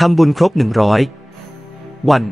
ทำบุญครบ 100 วัน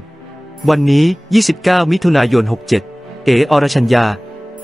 วันนี้ 29 มิถุนายน 67 เออรชัญญา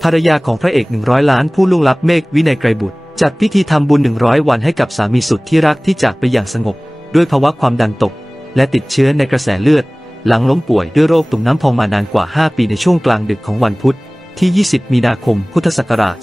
ภรรยาของพระเอก 100 ล้านผู้ล่วงลับเมฆวินัยไกรบุตร จัดพิธีทำบุญ 100 วันให้กับสามีสุดที่รักที่จากไปอย่างสงบ ด้วยภาวะความดันตก และติดเชื้อในกระแสเลือด หลังล้มป่วยด้วยโรคตุ่มน้ำพองมานานกว่า 5 ปีในช่วงกลางดึกของวันพุธที่ 20 มีนาคม พุทธศักราช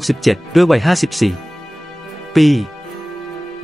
2567 ด้วยวัย 54 ปี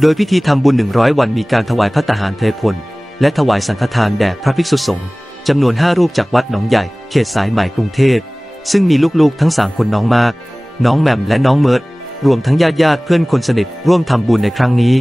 โดยพิธีทำบุญ 100 วันมีการถวายพระตาหารเพลพล และถวายสังฆทานแด่พระภิกษุสงฆ์จำนวน 5 รูปจากวัดหนองใหญ่ เขตสายใหม่กรุงเทพ ซึ่งมีลูกๆทั้ง 3 คนน้องมาก น้องแหม่มและน้องเมิร์ดรวมทั้งญาติญาติเพื่อนคนสนิทร่วมทำบุญในครั้งนี้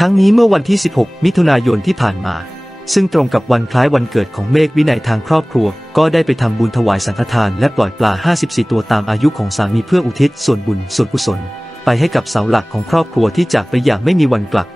ทั้งนี้เมื่อวันที่ 16 มิถุนายนที่ผ่านมา ซึ่งตรงกับวันคล้ายวันเกิดของเมฆวินัยทางครอบครัว ก็ได้ไปทำบุญถวายสังฆทานและปล่อยปลา 54 ตัวตามอายุของสามีเพื่ออุทิศส่วนบุญส่วนกุศล ไปให้กับเสาหลักของครอบครัวที่จากไปอย่างไม่มีวันกลับ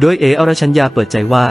โดยเออรชัญญาเปิดใจว่า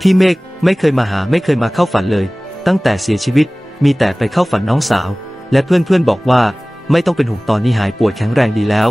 พี่เมฆไม่เคยมาหาไม่เคยมาเข้าฝันเลย ตั้งแต่เสียชีวิตมีแต่ไปเข้าฝันน้องสาว และเพื่อนๆบอกว่า ไม่ต้องเป็นห่วงตอนนี้หายป่วยแข็งแรงดีแล้ว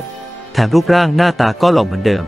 แถมรูปร่างหน้าตาก็หล่อเหมือนเดิม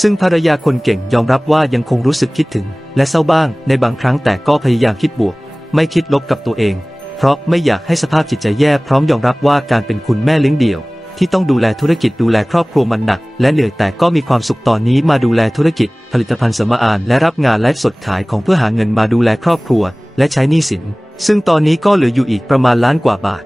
ซึ่งภรรยาคนเก่งยอมรับว่ายังคงรู้สึกคิดถึง และเศร้าบ้างในบางครั้งแต่ก็พยายามคิดบวก ไม่คิดลบกับตัวเอง เพราะไม่อยากให้สภาพจิตใจแย่พร้อมยอมรับว่าการเป็นคุณแม่เลี้ยงเดี่ยว ที่ต้องดูแลธุรกิจดูแลครอบครัวมันหนัก และเหนื่อยแต่ก็มีความสุขตอนนี้มาดูแลธุรกิจ ผลิตภัณฑ์สมอาหารและรับงานไลฟ์สดขายของเพื่อหาเงินมาดูแลครอบครัว และใช้หนี้สิน ซึ่งตอนนี้ก็เหลืออยู่อีกประมาณล้านกว่าบาท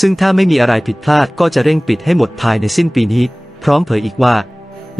ซึ่งถ้าไม่มีอะไรผิดพลาดก็จะเร่งปิดให้หมดภายในสิ้นปีนี้ พร้อมเผยอีกว่า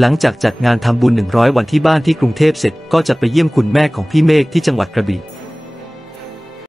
หลังจากจัดงานทำบุญ 100 วันที่บ้านที่กรุงเทพเสร็จก็จะไปเยี่ยมคุณแม่ของพี่เมฆที่จังหวัดกระบี่